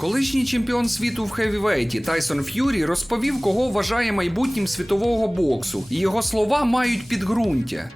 Колишній чемпіон світу в хевівейті Тайсон Ф'юрі розповів, кого вважає майбутнім світового боксу, і його слова мають підґрунтя.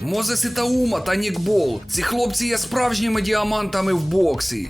Мозес Ітаума та Нік Бол. Ці хлопці є справжніми діамантами в боксі.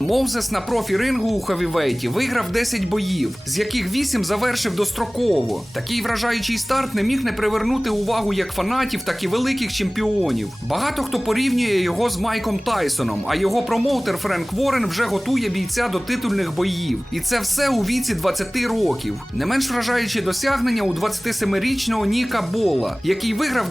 Мовзес на профі-рингу у хевівейті виграв 10 боїв, з яких 8 завершив достроково. Такий вражаючий старт не міг не привернути увагу як фанатів, так і великих чемпіонів. Багато хто порівнює його з Майком Тайсоном, а його промоутер Френк Ворен вже готує бійця до титульних боїв. І це все у віці 20 років. Не менш вражаючі досягнення у 27-річного Ніка Бола, який виграв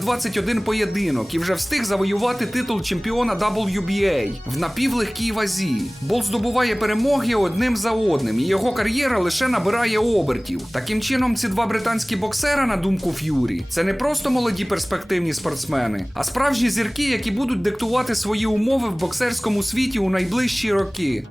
21 поєдинок і вже встиг завоювати титул чемпіона WBA в напівлегкій вазі. Бол здобуває перемоги одним за одним, і його кар'єра лише набирає обертів. Таким чином, ці два британські боксера, на думку Ф'юрі, це не просто молоді перспективні спортсмени, а справжні зірки, які будуть диктувати свої умови в боксерському світі у найближчі роки.